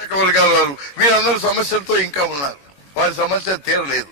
శాఖ వర్గాల వారు వీరందరూ సమస్యలతో ఇంకా ఉన్నారు. వారి సమస్య తీరలేదు.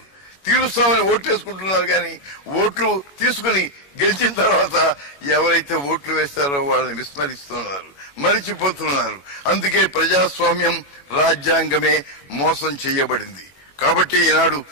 తీరుస్తామని ఓట్లు వేసుకుంటున్నారు కానీ ఓట్లు తీసుకుని గెలిచిన తర్వాత ఎవరైతే ఓట్లు వేస్తారో వాళ్ళని విస్మరిస్తున్నారు మరిచిపోతున్నారు. అందుకే ప్రజాస్వామ్యం రాజ్యాంగమే మోసం చేయబడింది. కాబట్టి ఈనాడు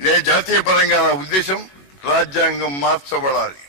నేను జాతీయ పరంగా నా ఉద్దేశం రాజ్యాంగం మార్చబడాలి.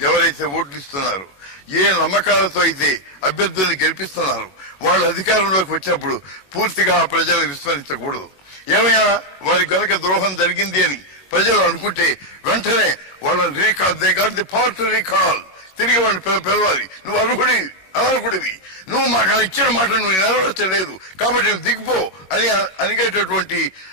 ఎవరైతే ఓట్లు ఏ నమ్మకాలతో అయితే అభ్యర్థుల్ని గెలిపిస్తున్నారు వాళ్ళు అధికారంలోకి వచ్చినప్పుడు పూర్తిగా ఆ ప్రజలు విస్మరించకూడదు. ఏమైనా వారి కనుక ద్రోహం జరిగింది అని ప్రజలు అనుకుంటే వెంటనే వాళ్ళని recall they got the power to recall తిరిగి వాళ్ళు పిలవాలి. నువ్వు అర్హుడి అనర్హుడివి. నువ్వు మాకు ఇచ్చిన మాట నువ్వు నెరవేర్చలేదు కాబట్టి దిగిపో అని అనిగేటటువంటి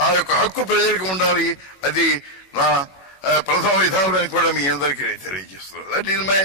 ఆ యొక్క హక్కు ప్రజలకు ఉండాలి. అది నా ప్రథమ విధానం కూడా మీ అందరికీ నేను తెలియజేస్తున్నాను. That is my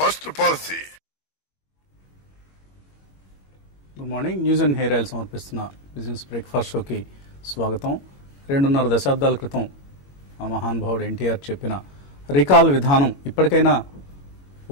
first policy good morning news and hair oil సమర్పిస్తున్న బిజినెస్ బ్రేక్ఫాస్ట్ షోకి స్వాగతం. రెండున్నర దశాబ్దాల క్రితం ఆ మహానుభావుడు ఎన్టీఆర్ చెప్పిన రికాల్ విధానం ఇప్పటికైనా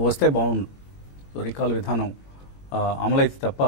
వస్తే బాగుండు. సో రికాల్ విధానం అమలైతే తప్ప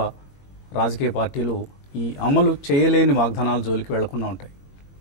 రాజకీయ పార్టీలు ఈ అమలు చేయలేని వాగ్దానాల జోలికి వెళ్ళకుండా ఉంటాయి.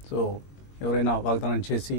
సో ఎవరైనా వాగ్దానం చేసి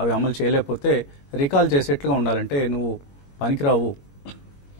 అవి అమలు చేయలేకపోతే రీకాల్ చేసేట్లుగా ఉండాలంటే నువ్వు పనికిరావు.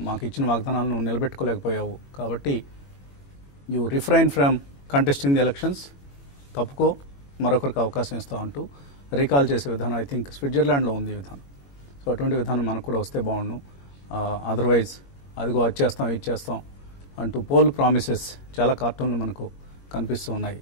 మాకు ఇచ్చిన వాగ్దానాలను నిలబెట్టుకోలేకపోయావు. కాబట్టి you refrain from contesting the elections తప్పుకో. మరొకరికి అవకాశం ఇస్తావు అంటూ రీకాల్ చేసే విధానం ఐ థింక్ స్విట్జర్లాండ్లో ఉంది విధానం. సో అటువంటి విధానం మనకు కూడా వస్తే బాగుండు. అదర్వైజ్ అదిగో అది చేస్తాం ఇది చేస్తాం అంటూ పోల్ ప్రామిసెస్ చాలా కార్టూన్లు మనకు కనిపిస్తూ ఉన్నాయి.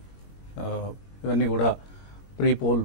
ఇవన్నీ కూడా ప్రీ పోల్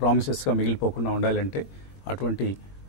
ప్రామిసెస్గా మిగిలిపోకుండా ఉండాలంటే అటువంటి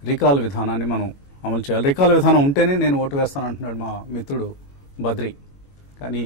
రీకాల్ విధానాన్ని మనం అమలు చేయాలి. రీకాల్ విధానం ఉంటేనే నేను ఓటు వేస్తాను అంటున్నాడు మా మిత్రుడు బద్రి. కానీ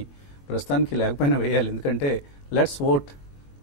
ప్రస్తుతానికి లేకపోయినా వేయాలి. ఎందుకంటే లెట్స్ ఓట్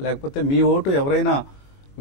లేకపోతే మీ ఓటు ఎవరైనా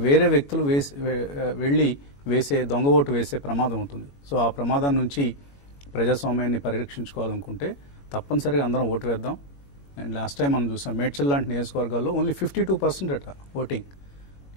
వేరే వ్యక్తులు వేసి వెళ్ళి వేసే దొంగ ఓటు వేసే ప్రమాదం ఉంటుంది. సో ఆ ప్రమాదం నుంచి ప్రజాస్వామ్యాన్ని పరిరక్షించుకోవాలనుకుంటే తప్పనిసరిగా అందరం ఓటు వేద్దాం. అండ్ లాస్ట్ టైం మనం చూసాం మేడ్చల్ లాంటి నియోజకవర్గాల్లో ఓన్లీ ఫిఫ్టీ టూ పర్సెంట్ అట ఓటింగ్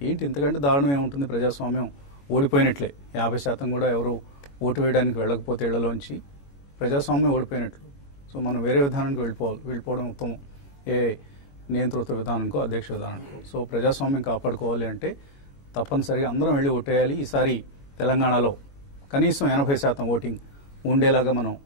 ఏంటి ఇంతకంటే దారుణం ఏముంటుంది ప్రజాస్వామ్యం? ఓడిపోయినట్లే. యాభై శాతం కూడా ఎవరు ఓటు వేయడానికి వెళ్ళకపోతే ఇళ్ళలోంచి ప్రజాస్వామ్యం ఓడిపోయినట్లు. సో మనం వేరే విధానానికి వెళ్ళిపోవాలి. వెళ్ళిపోవడం ఉత్తమం. ఏ నియంతృత్వ విధానంకో అధ్యక్ష విధానంకో సో ప్రజాస్వామ్యం కాపాడుకోవాలి అంటే తప్పనిసరిగా అందరం వెళ్ళి ఓటేయాలి. ఈసారి తెలంగాణలో కనీసం ఎనభై శాతం ఓటింగ్ ఉండేలాగా మనం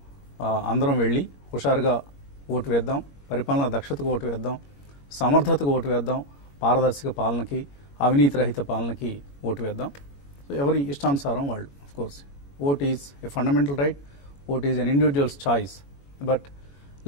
అందరం వెళ్ళి హుషారుగా ఓటు వేద్దాం. పరిపాలన దక్షతకు ఓటు వేద్దాం. సమర్థతకు ఓటు వేద్దాం. పారదర్శక పాలనకి అవినీతి రహిత పాలనకి ఓటు వేద్దాం. సో ఎవరి ఇష్టానుసారం వాళ్ళు course vote is a fundamental right vote is an individual's choice but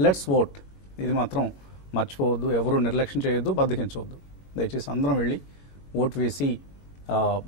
let's vote ఇది మాత్రం మర్చిపోవద్దు. ఎవరు నిర్లక్ష్యం చేయొద్దు బద్దగించవద్దు దయచేసి అందరం వెళ్ళి ఓటు వేసి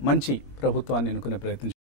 మంచి ప్రభుత్వాన్ని ఎన్నుకునే ప్రయత్నం